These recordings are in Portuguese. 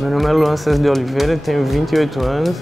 Meu nome é Luan César de Oliveira, tenho 28 anos,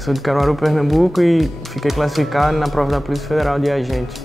sou de Caruaru, Pernambuco e fiquei classificado na prova da Polícia Federal de agente.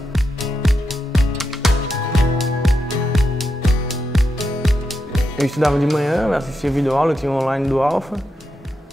Eu estudava de manhã, assistia videoaula, tinha online do Alfa,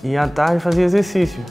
e à tarde fazia exercício.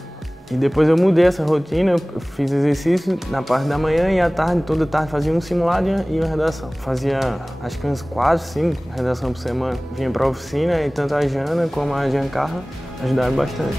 E depois eu mudei essa rotina, eu fiz exercício na parte da manhã e à tarde, toda tarde fazia um simulado e uma redação. Fazia acho que uns 4, 5 redações por semana. Vinha para a oficina e tanto a Jana como a Giancarla ajudaram bastante.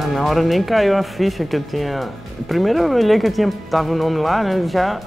Ah, na hora nem caiu a ficha que eu tinha. Primeiro eu olhei que eu tinha, tava o nome lá, né? Já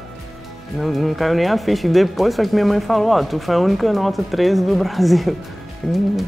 não, não caiu nem a ficha. E depois foi que minha mãe falou, ó, oh, tu foi a única nota 13 do Brasil.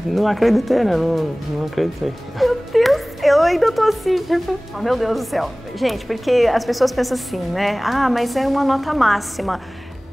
Não acreditei, né? Não, não acreditei. Meu Deus, eu ainda tô assim, tipo, oh, meu Deus do céu. Gente, porque as pessoas pensam assim, né? Ah, mas é uma nota máxima.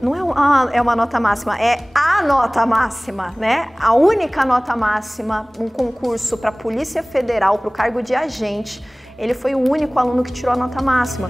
Não é uma, é uma nota máxima, é a nota máxima, né? A única nota máxima, um concurso para Polícia Federal, para o cargo de agente. Ele foi o único aluno que tirou a nota máxima.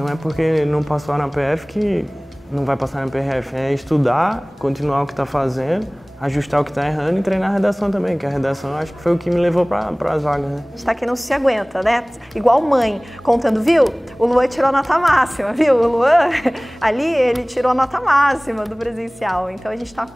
Não é porque não passou na PF que não vai passar na PRF. É estudar, continuar o que está fazendo, ajustar o que está errando e treinar a redação também, que a redação acho que foi o que me levou para as vagas. Né? A gente está aqui não se aguenta, né? Igual mãe, contando, viu? O Luan tirou a nota máxima, viu? O Luan, ali, ele tirou a nota máxima do presencial. Então a gente está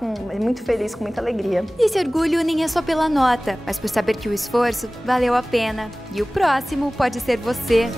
muito feliz, com muita alegria. E esse orgulho nem é só pela nota, mas por saber que o esforço valeu a pena. E o próximo pode ser você.